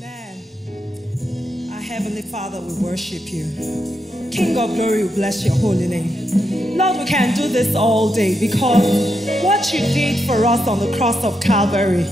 Amen. Our Heavenly Father, we worship you. King of glory, we bless your holy name. Lord, we can do this all day because what you did for us on the cross of Calvary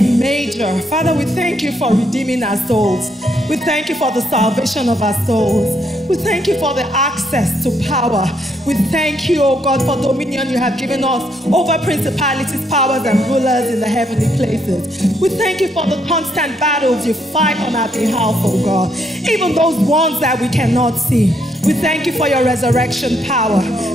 major. Father, we thank you for redeeming our souls. We thank you for the salvation of our souls. We thank you for the access to power. We thank you, oh God, for dominion you have given us over principalities, powers, and rulers in the heavenly places. We thank you for the constant battles you fight on our behalf, oh God, even those ones that we cannot see. We thank you for your resurrection power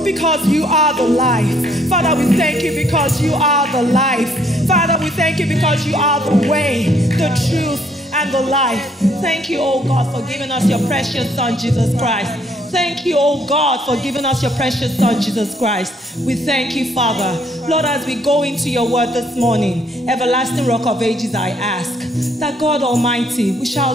because you are the life. Father, we thank you because you are the life. Father, we thank you because you are the way, the truth, and the life. Thank you, oh God, for giving us your precious Son, Jesus Christ. Thank you, oh God, for giving us your precious Son, Jesus Christ. We thank you, Father. Lord, as we go into your word this morning, everlasting rock of ages, I ask that God Almighty, we shall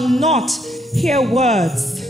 not hear words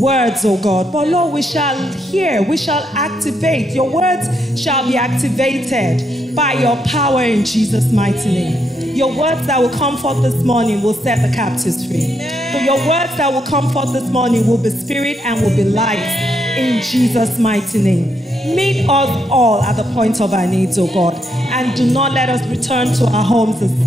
words, oh God. But Lord, we shall hear, we shall activate. Your words shall be activated by your power in Jesus' mighty name. Your words that will come forth this morning will set the captives free. So your words that will come forth this morning will be spirit and will be light in Jesus' mighty name. Meet us all at the point of our needs, oh God, and do not let us return to our homes the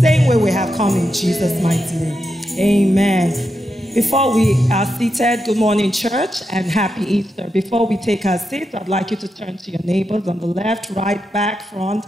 same way we have come in Jesus' mighty name. Amen. Before we are seated, good morning, church, and happy Easter. Before we take our seats, I'd like you to turn to your neighbors on the left, right, back, front,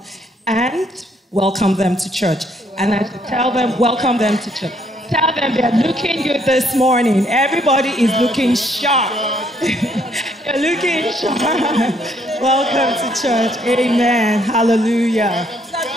and welcome them to church. And I should tell them, welcome them to church. Tell them they're looking good this morning. Everybody is looking sharp. You're looking sharp. welcome to church. Amen. Hallelujah.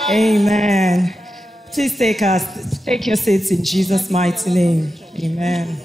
Amen. Please take us, take your seats in Jesus' mighty name. Amen.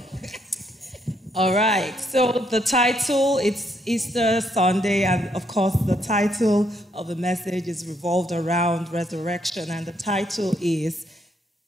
All right. So the title, it's Easter Sunday, and of course, the title of the message is revolved around resurrection, and the title is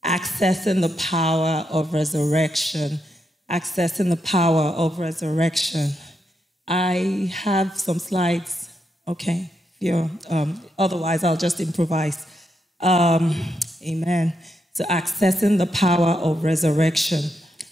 Accessing the Power of Resurrection. Accessing the Power of Resurrection. I have some slides. Okay. Yeah. Um, otherwise, I'll just improvise. Um, amen. So, accessing the power of resurrection.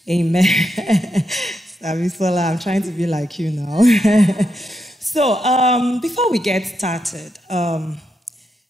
Amen. Sabisola, I'm trying to be like you now. so, um, before we get started, um,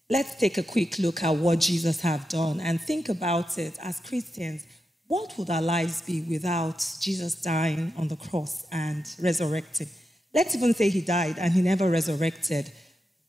let's take a quick look at what Jesus have done and think about it as Christians. What would our lives be without Jesus dying on the cross and resurrecting? Let's even say he died and he never resurrected.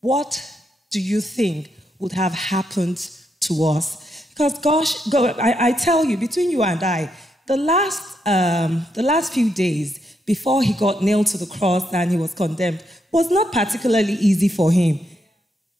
What do you think would have happened to us? Because gosh, God, I, I tell you, between you and I, the last, um, the last few days before he got nailed to the cross and he was condemned was not particularly easy for him.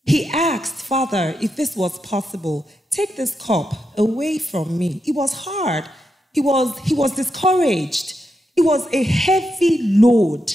He asked, Father, if this was possible, take this cup away from me. It was hard. He was, he was discouraged. It was a heavy load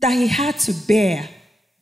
that he had to bear.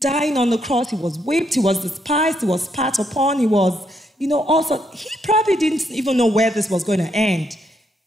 Dying on the cross, he was whipped, he was despised, he was spat upon, he was, you know, also, he probably didn't even know where this was going to end.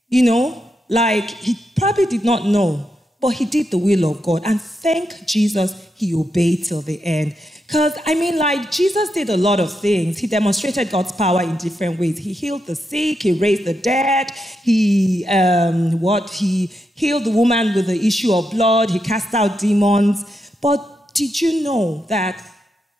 You know, like he probably did not know, but he did the will of God. And thank Jesus, he obeyed till the end. Because, I mean, like, Jesus did a lot of things. He demonstrated God's power in different ways. He healed the sick, he raised the dead, he, um, what, he healed the woman with the issue of blood, he cast out demons. But did you know that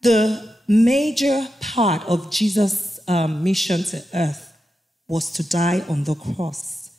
the major part of Jesus' um, mission to earth was to die on the cross?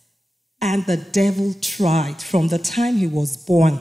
And the devil tried from the time he was born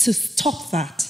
to stop that.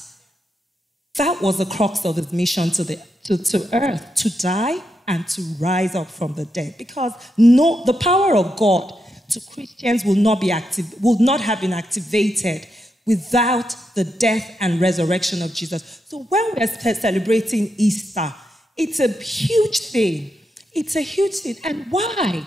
That was the crux of his mission to, the, to, to earth to die and to rise up from the dead. Because no, the power of God to Christians will not, be active, will not have been activated without the death and resurrection of Jesus. So when we're celebrating Easter, it's a huge thing. It's a huge thing. And why?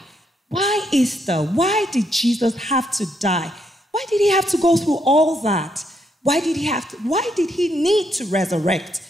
Why Easter? Why did Jesus have to die? Why did he have to go through all that? Why did he have to, why did he need to resurrect?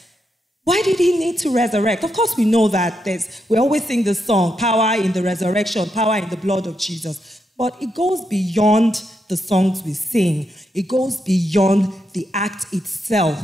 Why did he need to resurrect? Of course, we know that there's, we always sing the song, power in the resurrection, power in the blood of Jesus. But it goes beyond the songs we sing, it goes beyond the act itself.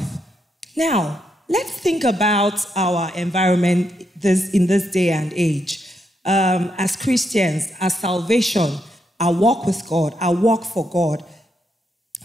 Now, let's think about our environment this, in this day and age um, as Christians, our salvation, our walk with God, our walk for God,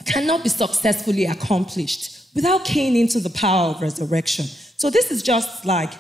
cannot be successfully accomplished without keying into the power of resurrection. So, this is just like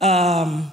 um,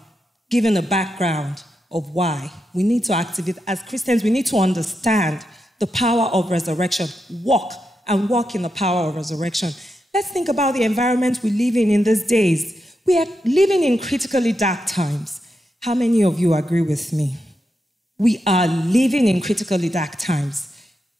giving a background of why we need to activate. As Christians, we need to understand the power of resurrection, walk and walk in the power of resurrection. Let's think about the environment we live in in these days. We are living in critically dark times. How many of you agree with me? We are living in critically dark times.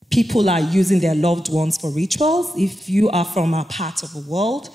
People are using their loved ones for rituals. If you are from a part of the world,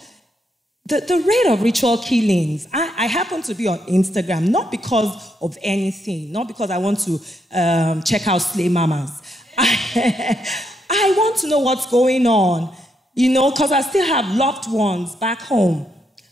the, the rate of ritual killings, I, I, happen to be on Instagram, not because of anything, not because I want to um, check out slay mamas. I, I want to know what's going on, you know, because I still have loved ones back home.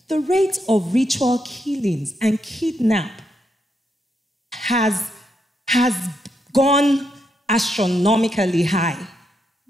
The rate of ritual killings and kidnap has, has gone astronomically high.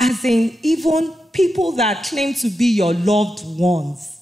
As in, even people that claim to be your loved ones,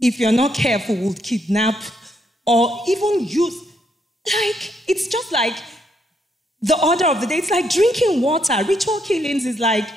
if you're not careful, will kidnap or even use. Like, it's just like the order of the day. It's like drinking water. Ritual killings is like,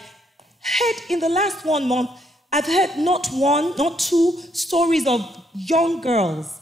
heard in the last one month, I've heard not one, not two stories of young girls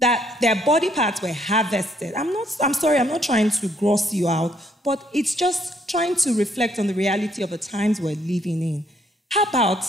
that their body parts were harvested. I'm not, I'm sorry, I'm not trying to gross you out, but it's just trying to reflect on the reality of the times we're living in. How about,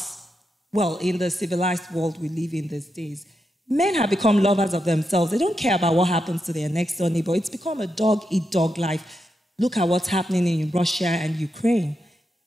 well, in the civilized world we live in these days, men have become lovers of themselves. They don't care about what happens to their next door neighbor. It's become a dog eat dog life. Look at what's happening in Russia and Ukraine.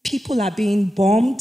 People are being bombed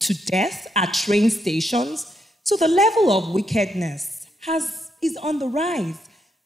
to death at train stations. So the level of wickedness has is on the rise.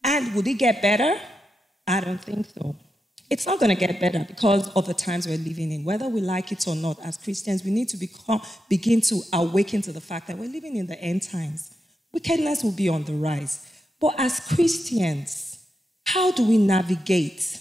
And would it get better? I don't think so. It's not going to get better because of the times we're living in. Whether we like it or not, as Christians, we need to become, begin to awaken to the fact that we're living in the end times. Wickedness will be on the rise. But as Christians, how do we navigate?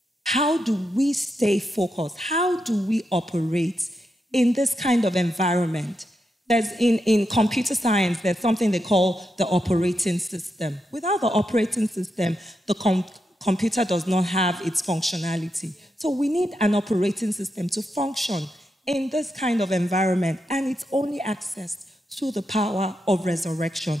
How do we stay focused? How do we operate in this kind of environment? There's in, in computer science, there's something they call the operating system. Without the operating system, the com- computer does not have its functionality. So we need an operating system to function in this kind of environment, and it's only accessed through the power of resurrection.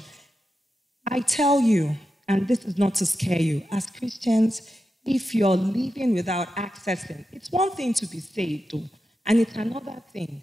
I tell you, and this is not to scare you, as Christians, if you're living without accessing, it's one thing to be saved, though, and it's another thing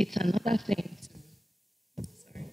it's another thing. To, sorry.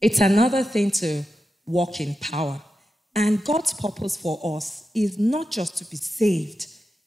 It's another thing to walk in power. And God's purpose for us is not just to be saved.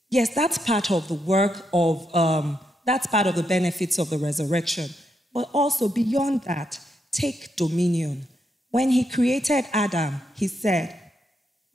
Yes, that's part of the work of, um, that's part of the benefits of the resurrection. But also beyond that, take dominion. When he created Adam, he said,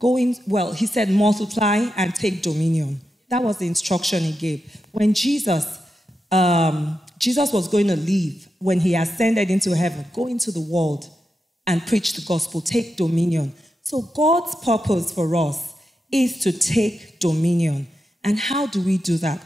going, well, he said, multiply and take dominion. That was the instruction he gave. When Jesus um, Jesus was going to leave when he ascended into heaven, go into the world and preach the gospel, take dominion. So, God's purpose for us is to take dominion. And how do we do that?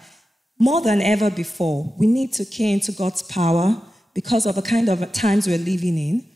More than ever before, we need to key into God's power because of the kind of times we're living in.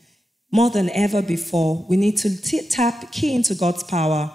More than ever before, we need to tap, key into God's power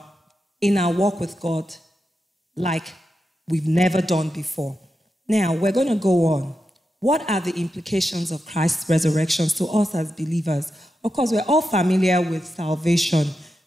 in our walk with God like we've never done before. Now, we're going to go on. What are the implications of Christ's resurrection to us as believers? Of course, we're all familiar with salvation.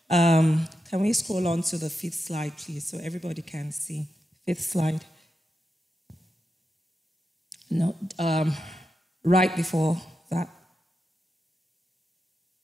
Um, can we scroll on to the fifth slide, please, so everybody can see? Fifth slide. No, um, right before that.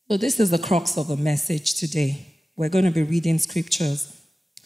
So, this is the crux of the message today. We're going to be reading scriptures.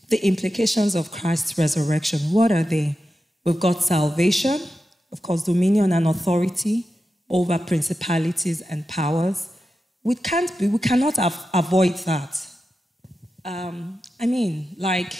The implications of Christ's resurrection, what are they? We've got salvation, of course, dominion and authority over principalities and powers. We can't be, we cannot av- avoid that. Um, I mean, like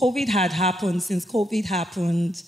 COVID had happened, since COVID happened,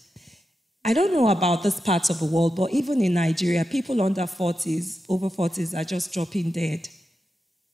I don't know about this part of the world, but even in Nigeria, people under 40s, over 40s, are just dropping dead.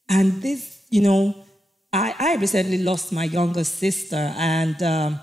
And this, you know, I, I recently lost my younger sister, and um,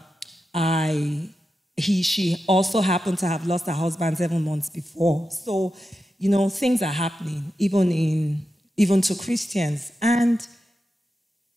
I he, she also happened to have lost her husband seven months before. So, you know, things are happening, even in even to Christians, and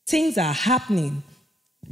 things are happening.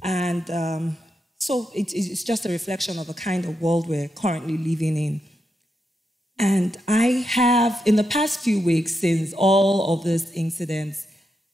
And um, So it, it's just a reflection of the kind of world we're currently living in. And I have, in the past few weeks, since all of these incidents,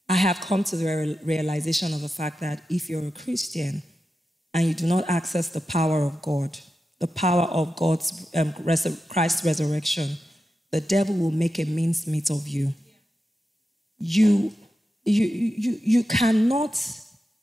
I have come to the realization of the fact that if you're a Christian and you do not access the power of God, the power of God's um, Christ's resurrection, the devil will make a mincemeat of you. You, you, you, you cannot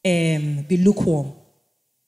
um, be lukewarm.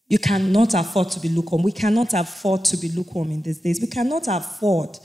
You cannot afford to be lukewarm. We cannot afford to be lukewarm in these days. We cannot afford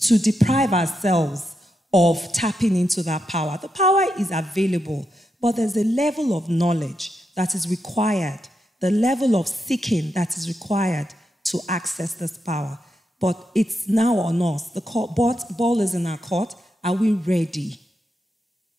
to deprive ourselves of tapping into that power. The power is available, but there's a level of knowledge that is required, the level of seeking that is required to access this power. But it's now on us. The court, ball is in our court. Are we ready?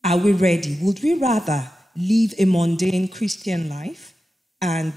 Are we ready? Would we rather live a mundane Christian life and,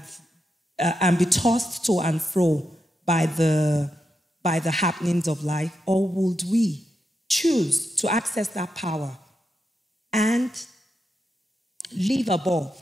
uh, and be tossed to and fro by the by the happenings of life, or would we choose to access that power and live above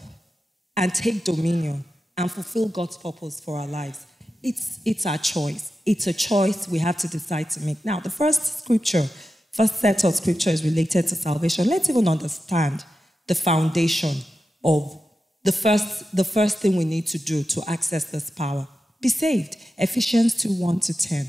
and take dominion and fulfill God's purpose for our lives? It's, it's our choice. It's a choice we have to decide to make. Now, the first scripture, first set of scripture is related to salvation. Let's even understand the foundation of the first, the first thing we need to do to access this power. Be saved. Ephesians 2 1 to 10.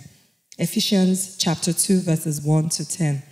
Ephesians chapter 2, verses 1 to 10.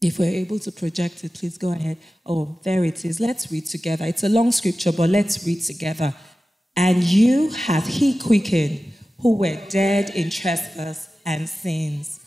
If we're able to project it, please go ahead. Oh, there it is. Let's read together. It's a long scripture, but let's read together. And you hath he quickened who were dead in trespass and sins,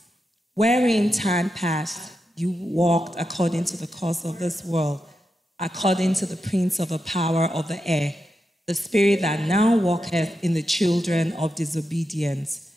wherein time past you walked according to the course of this world, according to the prince of the power of the air, the spirit that now walketh in the children of disobedience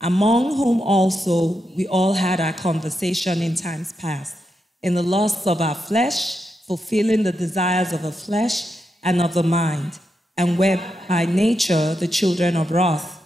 among whom also we all had our conversation in times past, in the lusts of our flesh, fulfilling the desires of the flesh and of the mind, and were by nature the children of wrath,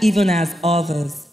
even as others.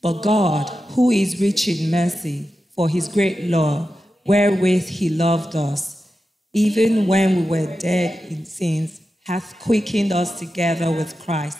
But God, who is rich in mercy, for his great love, wherewith he loved us, even when we were dead in sins, hath quickened us together with Christ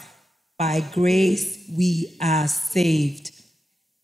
by grace we are saved,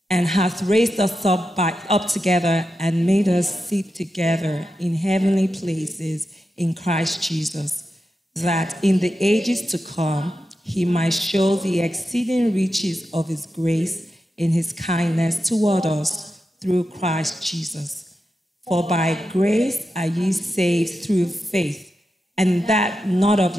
and hath raised us up, by, up together and made us sit together in heavenly places in Christ Jesus, that in the ages to come he might show the exceeding riches of his grace in his kindness toward us through Christ Jesus. For by grace are ye saved through faith, and that not of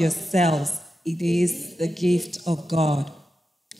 yourselves. It is the gift of God,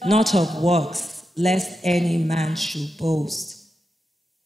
not of works, lest any man should boast.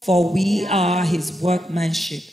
For we are his workmanship,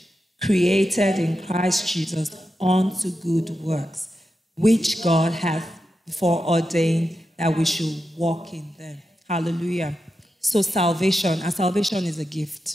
created in Christ Jesus unto good works, which God hath foreordained that we should walk in them. Hallelujah. So, salvation, our salvation is a gift.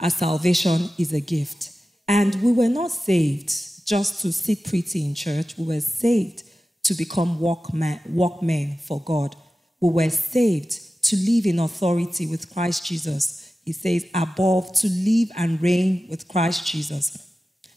Our salvation is a gift. And we were not saved just to sit pretty in church, we were saved to become workmen, walkmen for God. We were saved to live in authority with Christ Jesus. He says, above, to live and reign with Christ Jesus.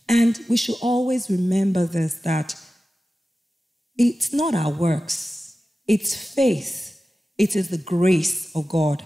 And we should always remember this that it's not our works, it's faith, it is the grace of God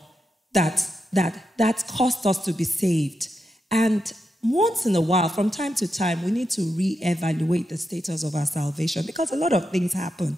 that, that, that caused us to be saved. And once in a while, from time to time, we need to re-evaluate the status of our salvation because a lot of things happen.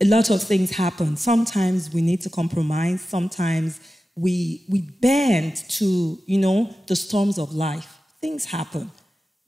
A lot of things happen. Sometimes we need to compromise. Sometimes we we bend to you know the storms of life. Things happen,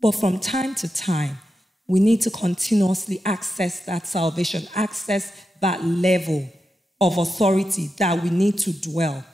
but from time to time, we need to continuously access that salvation, access that level of authority that we need to dwell.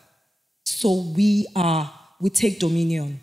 So we are we take dominion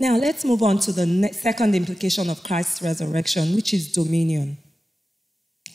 now, let's move on to the second implication of Christ's resurrection, which is dominion.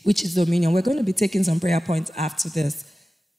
Which is dominion. We're going to be taking some prayer points after this.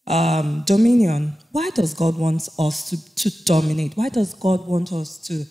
Um, dominion. Why does God want us to, to dominate? Why does God want us to,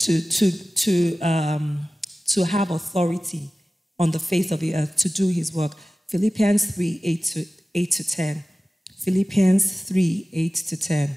to, to, to, um, to have authority on the face of the earth to do his work? Philippians 3 8 to, 8 to 10. Philippians 3 8 to 10.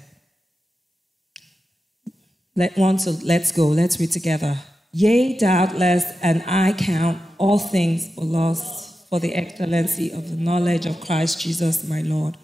Let one to let's go. Let's read together. Yea, doubtless, and I count all things for loss for the excellency of the knowledge of Christ Jesus my Lord,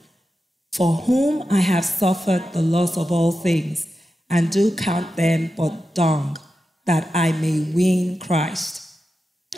for whom I have suffered the loss of all things, and do count them but dung, that I may win Christ,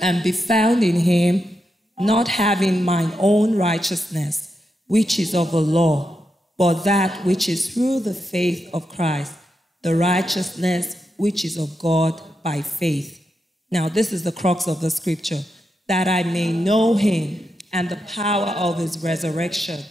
and be found in him, not having mine own righteousness, which is of the law, but that which is through the faith of Christ, the righteousness which is of God by faith. Now, this is the crux of the scripture that I may know him and the power of his resurrection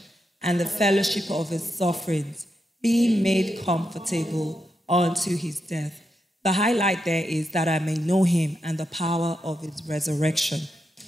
and the fellowship of his sufferings, be made comfortable unto his death. The highlight there is that I may know him and the power of his resurrection.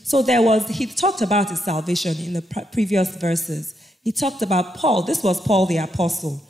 So there was, he talked about his salvation in the previous verses. He talked about Paul. This was Paul the apostle.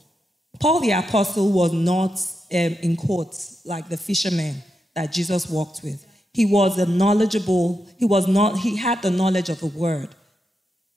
Paul the apostle was not um, in quotes like the fishermen that Jesus walked with. He was a knowledgeable, he was not, he had the knowledge of the word,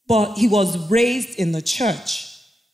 but he was raised in the church.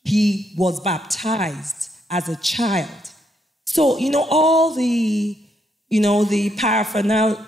He was baptized as a child. So, you know, all the, you know, the paraphernalia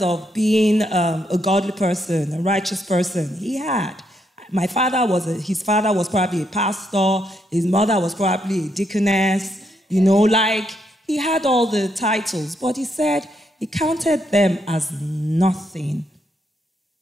of being um, a godly person, a righteous person, he had. My father was, a, his father was probably a pastor, his mother was probably a deaconess, you know, like he had all the titles, but he said he counted them as nothing.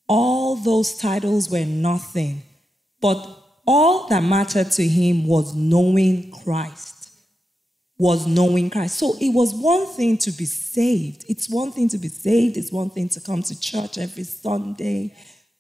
All those titles were nothing. But all that mattered to him was knowing Christ. Was knowing Christ. So it was one thing to be saved. It's one thing to be saved. It's one thing to come to church every Sunday.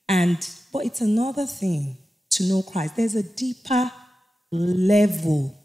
And but it's another thing to know Christ. There's a deeper level.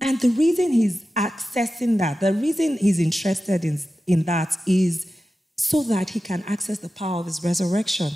And the reason he's accessing that, the reason he's interested in in that is so that he can access the power of his resurrection.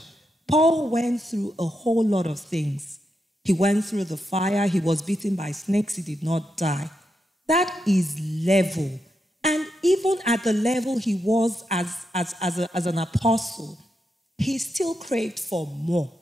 Paul went through a whole lot of things. He went through the fire, he was beaten by snakes, he did not die. That is level. And even at the level he was as, as, as, a, as an apostle, he still craved for more.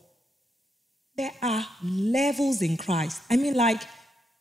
There are levels in Christ. I mean, like,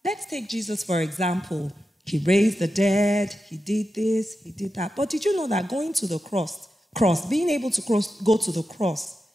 let's take Jesus for example. He raised the dead, he did this, he did that. But did you know that going to the cross, cross, being able to cross, go to the cross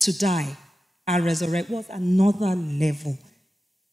to die and resurrect was another level.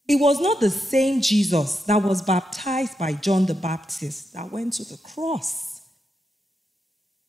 It was not the same Jesus that was baptized by John the Baptist that went to the cross.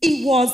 It was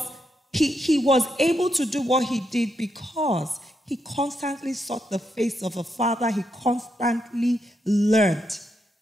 he, he was able to do what he did because he constantly sought the face of the Father. He constantly learned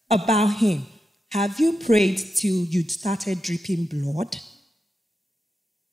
about him. Have you prayed till you'd started dripping blood?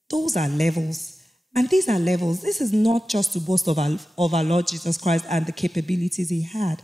Those are levels. And these are levels. This is not just to boast of our, of our Lord Jesus Christ and the capabilities he had.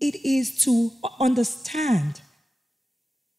It is to understand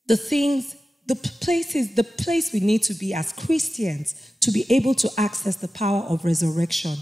the things, the places, the place we need to be as Christians to be able to access the power of resurrection.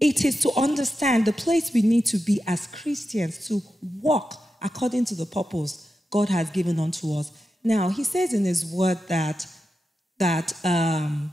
It is to understand the place we need to be as Christians to walk according to the purpose God has given unto us. Now, he says in his word that, that um,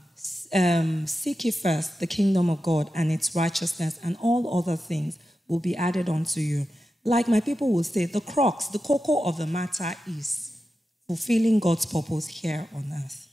um, seek ye first the kingdom of God and its righteousness, and all other things will be added unto you. Like my people will say, the crux, the cocoa of the matter is fulfilling God's purpose here on earth.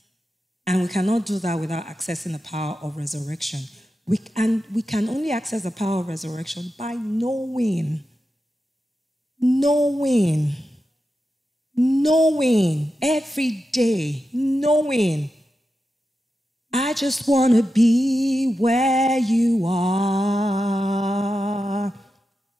And we cannot do that without accessing the power of resurrection. We, and we can only access the power of resurrection by knowing, knowing knowing every day, knowing. I just want to be where you are,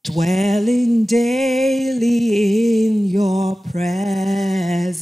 dwelling daily in your presence.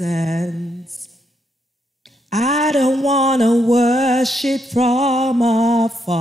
I don't want to worship from afar.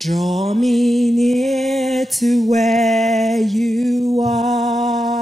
Draw me near to where you are.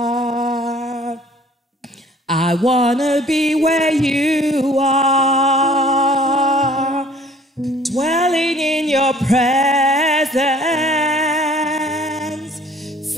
I want to be where you are, dwelling in your presence,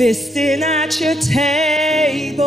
feasting at your table,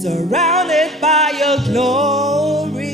surrounded by your glory.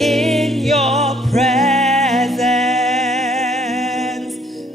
In your presence,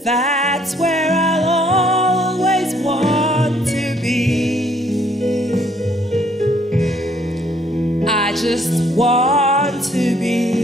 that's where I'll always want to be. I just want to be.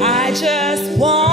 I just want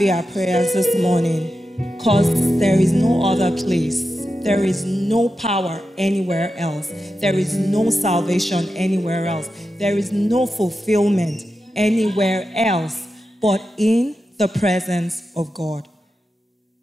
be our prayers this morning. Because there is no other place. There is no power anywhere else. There is no salvation anywhere else. There is no fulfillment anywhere else but in the presence of God.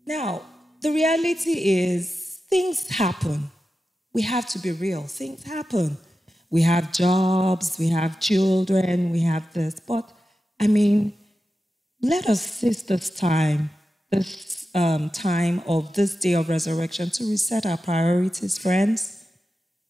Now, the reality is things happen. We have to be real. Things happen. We have jobs, we have children, we have this. But I mean, let us seize this time, this um, time of this day of resurrection to reset our priorities, friends.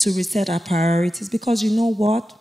To reset our priorities. Because you know what?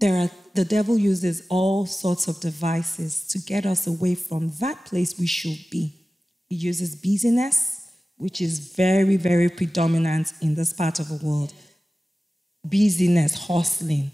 There are the devil uses all sorts of devices to get us away from that place we should be. He uses busyness, which is very, very predominant in this part of the world. Busyness, hustling.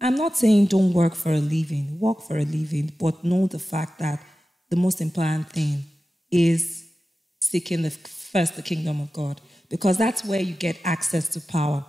I'm not saying don't work for a living, work for a living, but know the fact that the most important thing is seeking the, first the kingdom of God, because that's where you get access to power.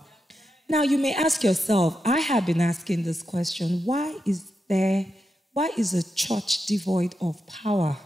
Now, you may ask yourself, I have been asking this question why is there, why is a church devoid of power?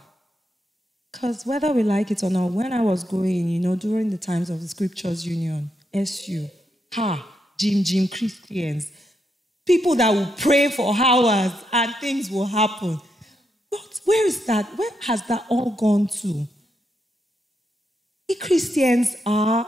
Because whether we like it or not, when I was growing, you know, during the times of the Scriptures Union, SU, ha, Jim Jim Christians, people that will pray for hours and things will happen. But where is that? Where has that all gone to? We Christians are,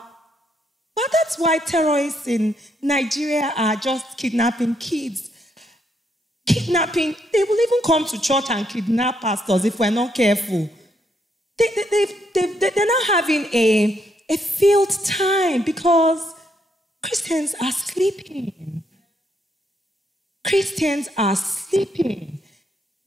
but that's why terrorists in Nigeria are just kidnapping kids. Kidnapping, they will even come to church and kidnap pastors if we're not careful. They, they, they, they, they're not having a, a field time because Christians are sleeping. Christians are sleeping.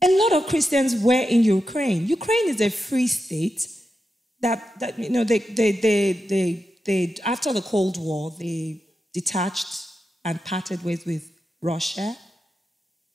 A lot of Christians were in Ukraine. Ukraine is a free state that, that you know, they, they, they, they, they, after the Cold War, they detached and parted ways with Russia,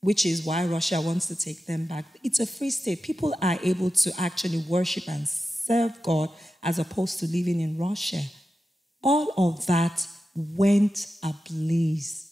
which is why Russia wants to take them back. It's a free state. People are able to actually worship and serve God as opposed to living in Russia. All of that went ablaze.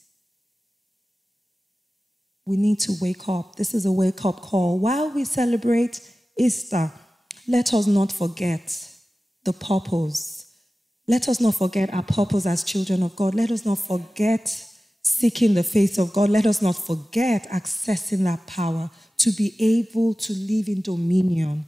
We need to wake up. This is a wake up call. While we celebrate Easter, let us not forget the purpose. Let us not forget our purpose as children of God. Let us not forget seeking the face of God. Let us not forget accessing that power to be able to live in dominion.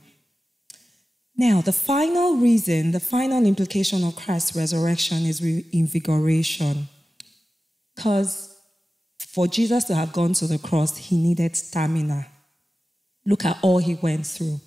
Now, the final reason, the final implication of Christ's resurrection is reinvigoration. Because for Jesus to have gone to the cross, he needed stamina. Look at all he went through.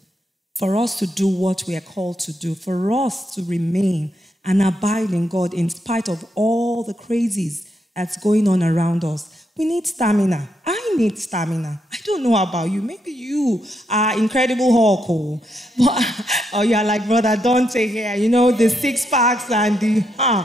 For us to do what we are called to do, for us to remain and abide in God in spite of all the crazies that's going on around us, we need stamina. I need stamina. I don't know about you. Maybe you are incredible Hulk, oh, but, or you are like Brother Dante here, you know, the six packs and the, huh.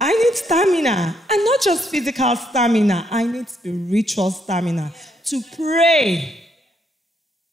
I need stamina. And not just physical stamina, I need spiritual stamina to pray,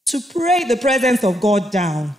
to pray the presence of God down.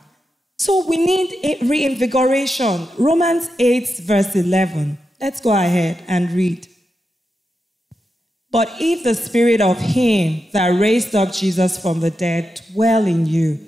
So we need reinvigoration. Romans 8, verse 11. Let's go ahead and read. But if the spirit of him that raised up Jesus from the dead dwell in you,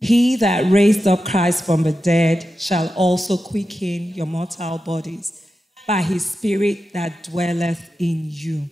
he that raised up Christ from the dead shall also quicken your mortal bodies by his spirit that dwelleth in you.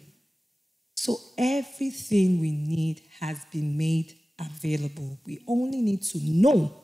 So everything we need has been made available. We only need to know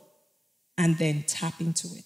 and then tap into it.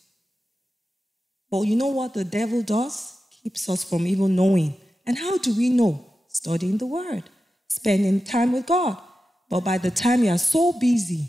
But you know what the devil does? Keeps us from even knowing And how do we know? Studying the word, spending time with God. But by the time you are so busy,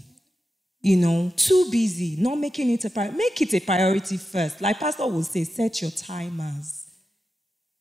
you know, too busy, not making it a priority, make it a priority first. Like Pastor will say, set your timers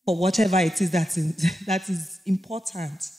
for whatever it is that is, that is important.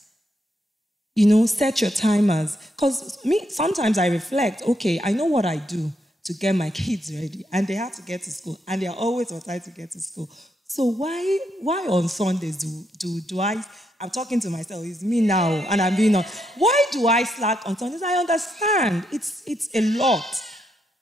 You know, set your timers. Because me, sometimes I reflect, okay, I know what I do to get my kids ready, and they have to get to school, and they are always on time to get to school. So why why on Sundays do do do I I'm talking to myself, it's me now, and I'm being on. Why do I slack on Sundays? I understand. It's it's a lot.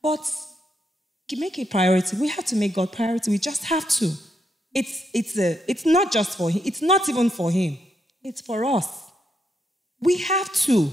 But make a priority. We have to make God priority. We just have to. It's it's a it's not just for him, it's not even for him. It's for us. We have to.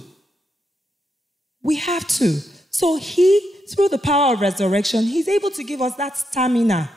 We have to. So he, through the power of resurrection, he's able to give us that stamina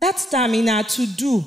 that stamina to do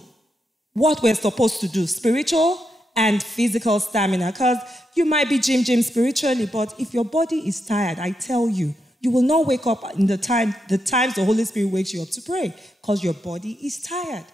what we're supposed to do spiritual and physical stamina. Because you might be Jim Jim spiritually, but if your body is tired, I tell you, you will not wake up in the time the times the Holy Spirit wakes you up to pray because your body is tired.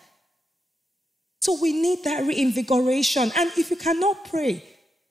So we need that reinvigoration. And if you cannot pray,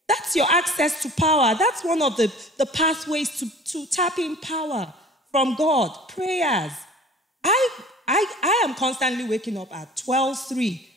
that's your access to power. That's one of the, the pathways to, to tap in power from God. Prayers. I I, I am constantly waking up at 12, 3.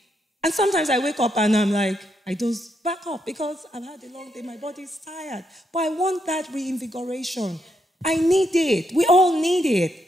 And sometimes I wake up and I'm like, I doze back up because I've had a long day, my body's tired. But I want that reinvigoration. I need it. We all need it.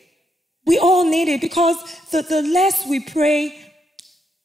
We all need it because the, the less we pray,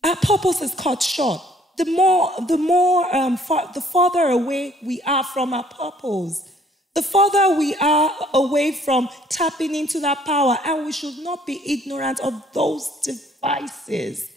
our purpose is cut short. The more, the more, um, far, the farther away we are from our purpose. The further we are away from tapping into that power, and we should not be ignorant of those devices.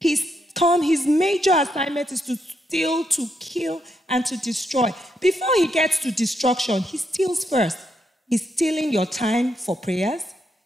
His come, his major assignment is to steal, to kill, and to destroy. Before he gets to destruction, he steals first. He's stealing your time for prayers.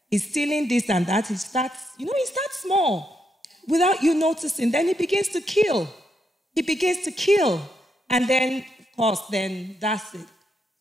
He's stealing this and that. He starts, you know, he starts small without you noticing. Then he begins to kill. He begins to kill. And then, of course, then that's it.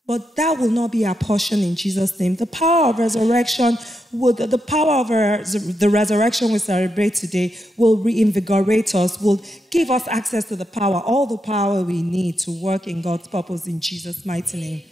But that will not be our portion in Jesus' name. The power of resurrection, will, the power of the resurrection we celebrate today will reinvigorate us, will give us access to the power, all the power we need to work in God's purpose in Jesus' mighty name.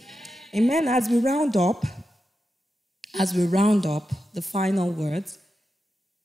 Amen. As we round up, as we round up the final words,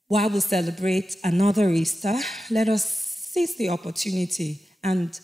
while we celebrate another Easter, let us seize the opportunity and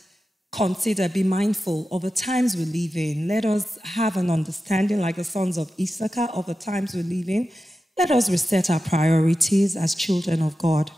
consider, be mindful of the times we live in. Let us have an understanding, like the sons of Issachar, of the times we live in. Let us reset our priorities as children of God.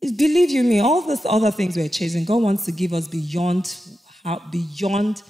Believe you me, all these other things we're chasing, God wants to give us beyond how, beyond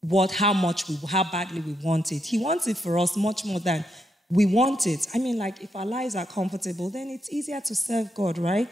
what, how much we, how badly we want it. He wants it for us much more than we want it. I mean, like if our lives are comfortable, then it's easier to serve God, right?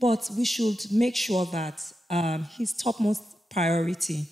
But we should make sure that um, his topmost priority.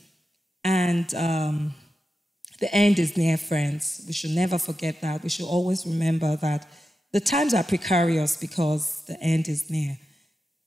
And um, the end is near, friends. We should never forget that. We should always remember that the times are precarious because the end is near.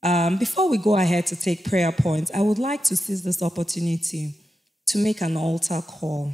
Um, before we go ahead to take prayer points, I would like to seize this opportunity to make an altar call.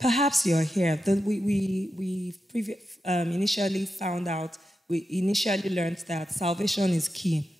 Perhaps you're here. We, we, we previ- um, initially found out, we initially learned that salvation is key.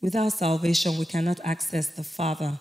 Without salvation, we cannot access the Father.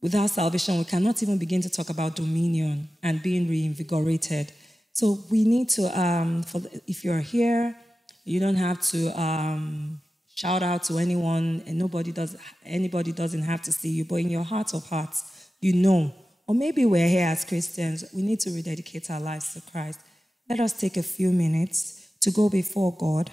Without salvation, we cannot even begin to talk about dominion and being reinvigorated. So we need to, um, for the, if you're here, you don't have to um, shout out to anyone, and nobody does. Anybody doesn't have to see you, but in your heart of hearts, you know. Or maybe we're here as Christians. We need to rededicate our lives to Christ. Let us take a few minutes to go before God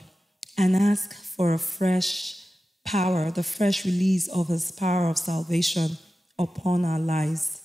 and ask for a fresh power, the fresh release of His power of salvation upon our lives.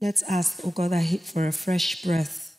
Let's ask, oh God, for a fresh breath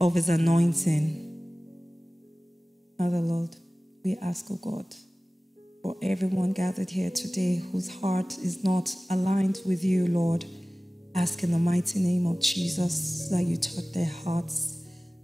of His anointing. Father Lord, we ask, oh God, for everyone gathered here today whose heart is not aligned with you, Lord. Ask in the mighty name of Jesus that you touch their hearts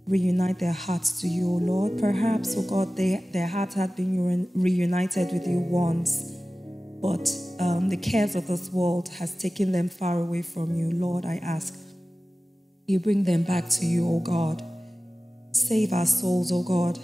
reunite their hearts to you, O Lord. Perhaps, O God, they, their hearts had been reunited with you once, but um, the cares of this world has taken them far away from you. Lord, I ask you bring them back to you, O God. Save our souls, O God.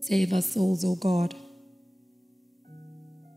Save our souls, O God.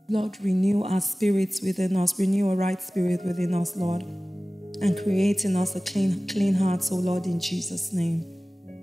Lord, renew our spirits within us, renew a right spirit within us, Lord, and create in us a clean, clean heart, so Lord, in Jesus' name.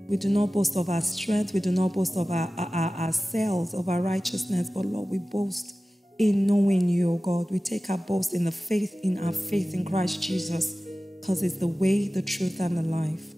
We do not boast of our strength, we do not boast of our, our, ourselves, of our righteousness, but Lord, we boast in knowing you, O God. We take our boast in the faith, in our faith in Christ Jesus, because it's the way, the truth, and the life.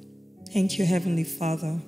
Thank you, Heavenly Father.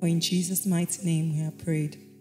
For in Jesus' mighty name we have prayed.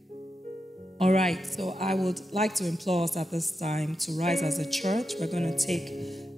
All right, so I would like to implore us at this time to rise as a church. We're going to take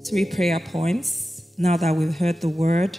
three prayer points now that we've heard the word.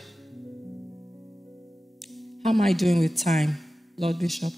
How am I doing with time, Lord Bishop?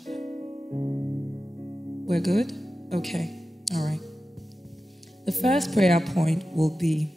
We're good? Okay, all right. The first prayer point will be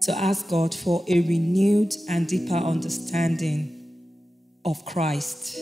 to ask God for a renewed and deeper understanding of Christ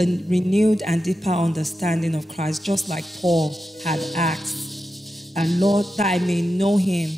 a renewed and deeper understanding of Christ, just like Paul had asked. And Lord, that I may know him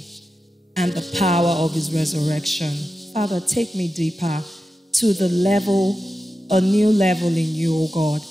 and the power of his resurrection. Father, take me deeper to the level, a new level in you, O God.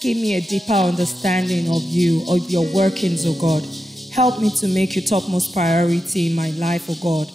Give me a deeper understanding of you, of your workings, O God. Help me to make you topmost priority in my life, O God.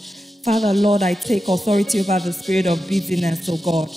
Father, Lord, I take authority over the spirit of busyness, O God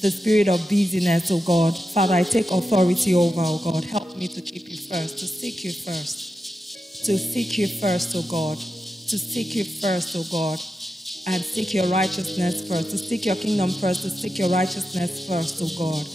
the spirit of busyness, oh God. Father, I take authority over, oh God. Help me to keep you first, to seek you first, to seek you first, oh God, to seek you first, oh God, and seek your righteousness first, to seek your kingdom first, to seek your righteousness first, oh God.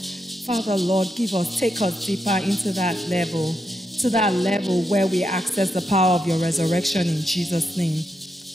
Father, Lord, give us, take us deeper into that level, to that level where we access the power of your resurrection in Jesus' name.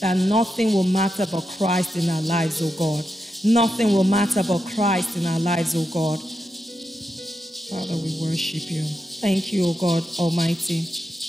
That nothing will matter but Christ in our lives, oh God Nothing will matter but Christ in our lives, O God. Father, we worship you. Thank you, O God Almighty,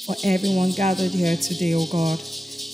for everyone gathered here today, O God.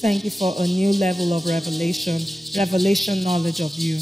Thank you for a new level of revelation, revelation knowledge of you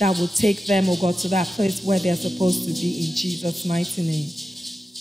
that will take them, O God, to that place where they're supposed to be in Jesus' mighty name.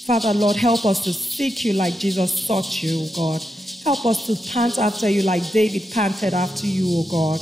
Father, Lord, help us to seek you like Jesus sought you, O God. Help us to pant after you like David panted after you, O God.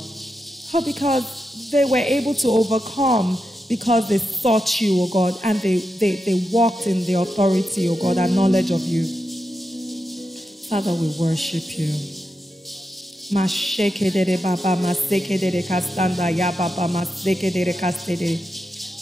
Oh, because they were able to overcome because they sought you, O God, and they, they, they walked in the authority, O God, and knowledge of you. Father, we worship you.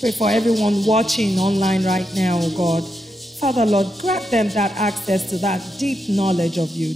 Pray for everyone watching online right now, O God. Father, Lord, grant them that access to that deep knowledge of you,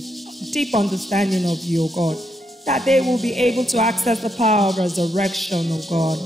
deep understanding of you, O God that they will be able to access the power of resurrection, oh God,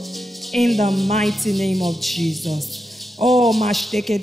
in the mighty name of Jesus. Oh, baba masheke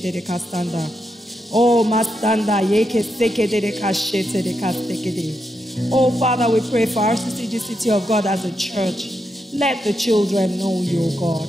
de kastanda. Oh, mastanda yeke de. Oh, Father, we pray for RCCG City of God as a church. Let the children know you, God.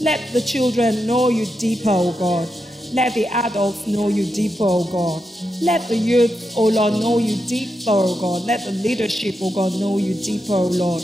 Let the children know you deeper, oh God. Let the adults know you deeper, oh God. Let the youth, oh Lord, know you deeper, oh God. Let the leadership, oh God, know you deeper, oh Lord.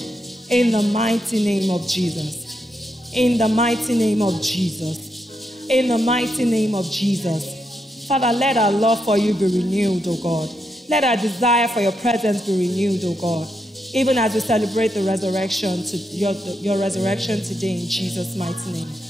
In the mighty name of Jesus. In the mighty name of Jesus. In the mighty name of Jesus. Father, let our love for you be renewed, oh God. Let our desire for your presence be renewed, oh God. Even as we celebrate the resurrection, to your, your resurrection today in Jesus' mighty name.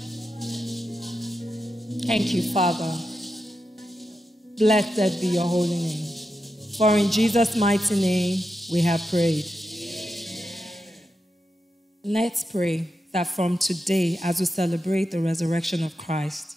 Thank you, Father. Blessed be your holy name. For in Jesus' mighty name we have prayed. Let's pray that from today, as we celebrate the resurrection of Christ,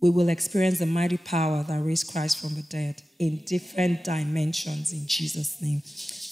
we will experience the mighty power that raised Christ from the dead in different dimensions in Jesus' name.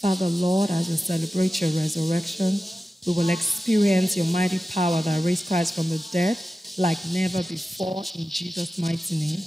Father, Lord, as we celebrate your resurrection, we will experience your mighty power that raised Christ from the dead like never before in Jesus' mighty name.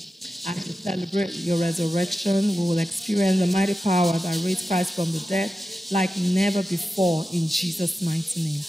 As we celebrate your resurrection, we will experience the mighty power that raised Christ from the dead like never before in Jesus' mighty name.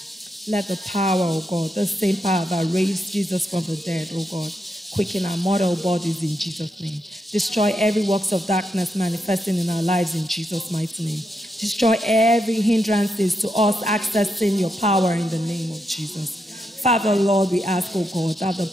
Let the power, oh God, the same power that raised Jesus from the dead, oh God, quicken our mortal bodies in Jesus' name. Destroy every works of darkness manifesting in our lives in Jesus' mighty name. Destroy every hindrances to us accessing your power in the name of Jesus. Father, Lord, we ask, oh God, that the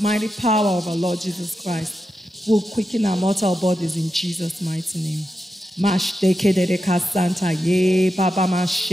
mighty power of our Lord Jesus Christ will quicken our mortal bodies in Jesus' mighty name. Mash kasanta ye baba mash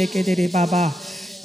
baba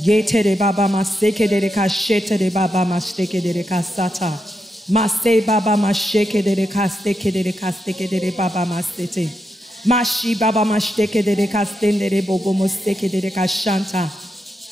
ye te de baba maseke de kashete de baba mash de kasata Mase baba masheke de kasteke baba masete. Mashi baba mashteke de kastende de bobo mosteke de kashanta.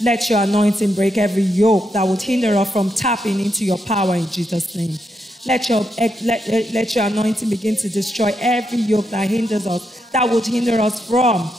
Let your anointing break every yoke that would hinder us from tapping into your power in Jesus' name. Let your, eh, let, let, let your anointing begin to destroy every yoke that hinders us, that would hinder us from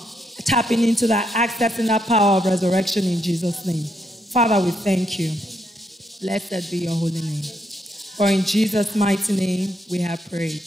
tapping into that, accessing that power of resurrection in Jesus' name. Father, we thank you. Blessed be your holy name. For in Jesus' mighty name we have prayed.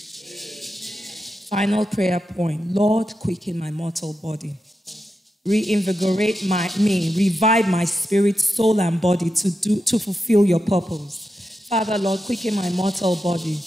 Final prayer point Lord, quicken my mortal body. Reinvigorate my, me, revive my spirit, soul, and body to, do, to fulfill your purpose. Father, Lord, quicken my mortal body.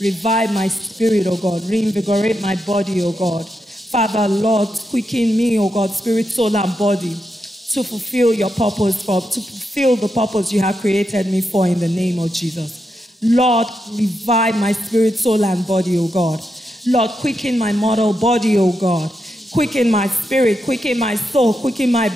Revive my spirit, O God. Reinvigorate my body, O God. Father, Lord, quicken me, O God, spirit, soul, and body to fulfill your purpose, for, to fulfill the purpose you have created me for in the name of Jesus. Lord, revive my spirit, soul, and body, O God. Lord, quicken my mortal body, O God. Quicken my spirit, quicken my soul, quicken my,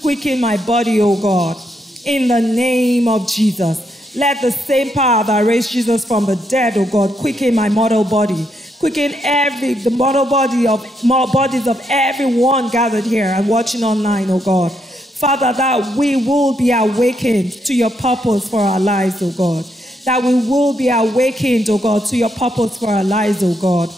quicken my body, O God. In the name of Jesus. Let the same power that raised Jesus from the dead, O God, quicken my mortal body. Quicken every the mortal body of bodies of everyone gathered here and watching online, oh God. Father, that we will be awakened to your purpose for our lives, oh God that we will be awakened, oh God, to your purpose for our lives, oh God.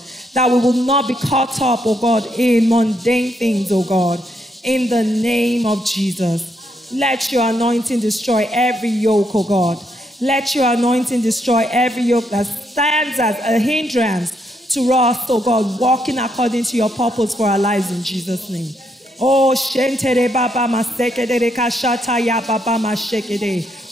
That we will not be caught up, oh God, in mundane things, oh God. In the name of Jesus. Let your anointing destroy every yoke, oh God. Let your anointing destroy every yoke that stands as a hindrance to us, oh God, walking according to your purpose for our lives in Jesus' name. Oh, shentere baba maseke de kashata ya baba masheke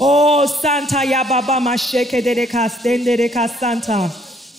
Oh, Santa ya baba masheke de kastende de kasanta.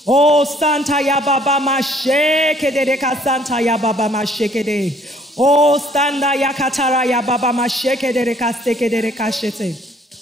Oh, Santa ya baba masheke de kasanta ya baba masheke de. Oh, Santa ya katara ya baba masheke de kasteke de kashete.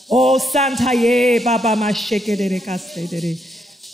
Oh, Santa ye baba masheke de kaste de.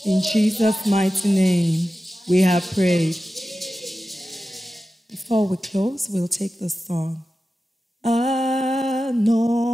In Jesus' mighty name, we have prayed. Before we close, we'll take the song. Anointing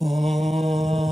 on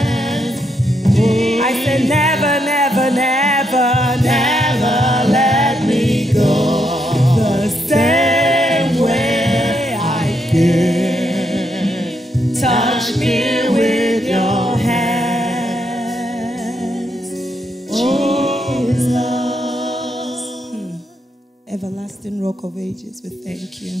ages, we thank you.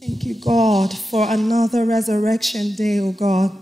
Thank you, God, for another resurrection day, oh God.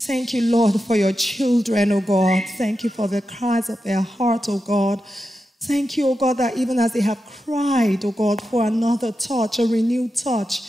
Thank you, Lord, for your children, oh God. Thank you for the cries of their heart, oh God. Thank you, oh God, that even as they have cried, oh God, for another touch, a renewed touch,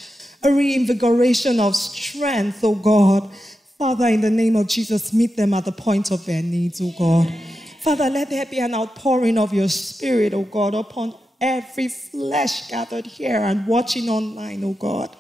a reinvigoration of strength, oh God. Father, in the name of Jesus, meet them at the point of their needs, oh God. Father, let there be an outpouring of your spirit, oh God, upon every flesh gathered here and watching online, oh God.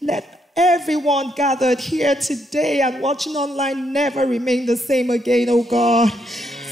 Let everyone gathered here today and watching online never remain the same again, oh God.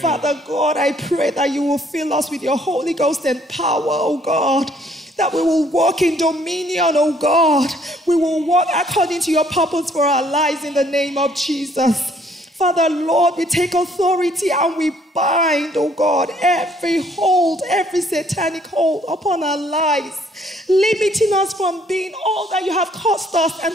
Father God, I pray that you will fill us with your Holy Ghost and power, oh God. That we will walk in dominion, oh God. We will walk according to your purpose for our lives in the name of Jesus. Father, Lord, we take authority and we bind, oh God, every hold, every satanic hold upon our lives limiting us from being all that you have caused us and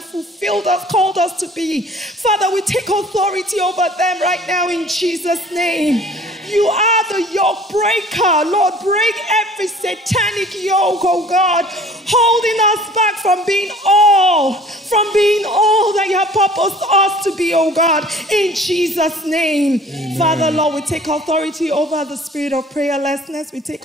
fulfilled us, called us to be. Father, we take authority over them right now in Jesus' name. You are the yoke breaker. Lord, break every satanic yoke, oh God, holding us back from being all, from being all that you have purposed us to be, oh God, in Jesus' name. Amen. Father, Lord, we take authority over the spirit of prayerlessness. We take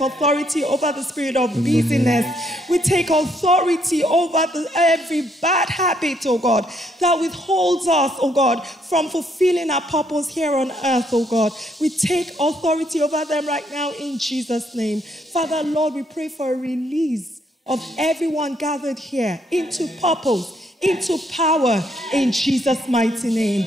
authority over the spirit of busyness. We take authority over the, every bad habit, oh God, that withholds us, oh God, from fulfilling our purpose here on earth, oh God. We take authority over them right now in Jesus' name. Father, Lord, we pray for a release of everyone gathered here into purpose into power in Jesus' mighty name.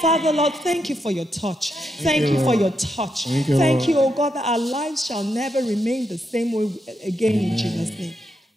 Father, Lord, thank you for your touch. Thank, you, for your touch. Thank you, thank you, oh God, that our lives shall never remain the same way again in Jesus' name.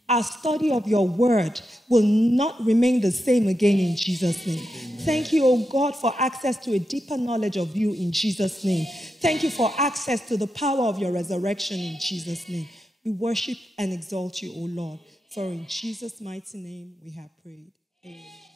Our study of your word will not remain the same again in Jesus' name. Thank you, oh God, for access to a deeper knowledge of you in Jesus' name. Thank you for access to the power of your resurrection in Jesus' name. We worship and exalt you, O Lord. For in Jesus' mighty name we have prayed. Amen.